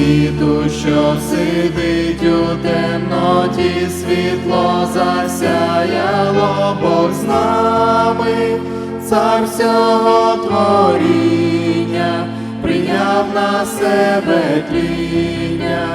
світу, що сидить у темноті, світло засяяло Бог з нами, цар всього творіння, прийняв на себе тління,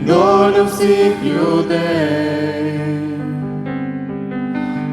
долю всіх людей.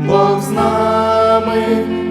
Бог з нами,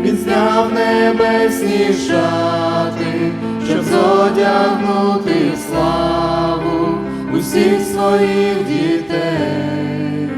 він зняв небесні шати, щоб зодягнути славу усіх своїх дітей.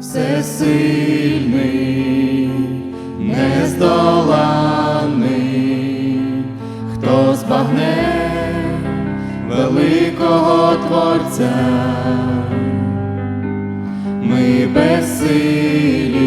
Всесильний, нездоланий, хто збагне великого Творця, ми безсилі,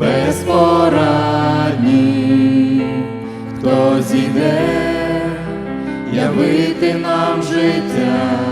безпорадні, хто зійде явити нам життя?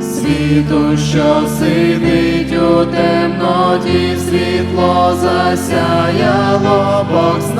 Світу, що сидить у темноті, світло засяяло Бог з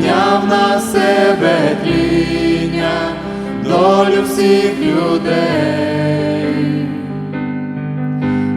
прийняв на себе тління, долю всіх людей.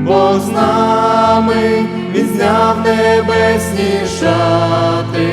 Бог з нами, він зняв небесні шати,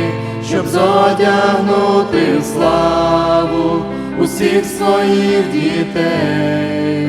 щоб зодягнути в славу усіх своїх дітей.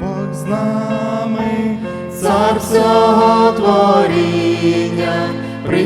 Бог з нами, цар всього творіння,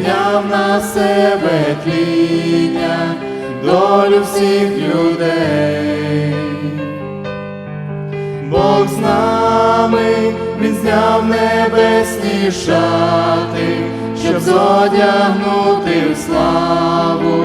прийняв на себе тління, долю всіх людей. Бог з нами, він зняв небесні шати, щоб зодягнути в славу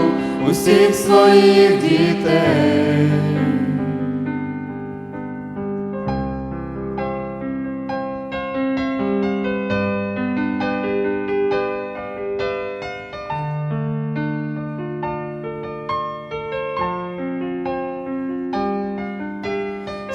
усіх своїх дітей.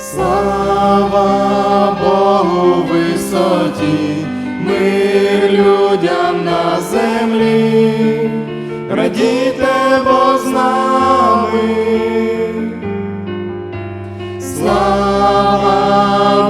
Слава Богу висоті, мир людям на землі, радійте Бог з нами. Слава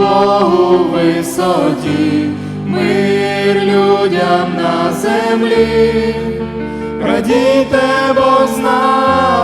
Богу висоті, мир людям на землі, радійте Бог з нами.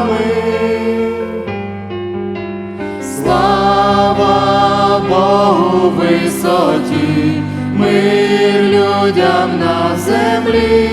Богу висоті, мир людям на землі,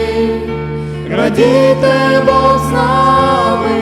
радійте Бог з нами,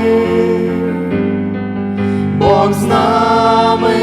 Бог з нами,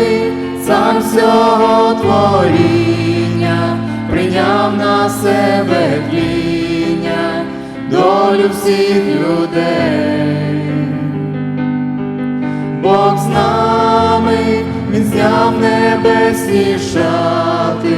цар всього творіння, прийняв на себе тління, долю всіх людей. Бог з нами, небесні шати,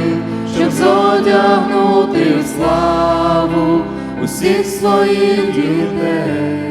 щоб зодягнути в славу усіх своїх дітей.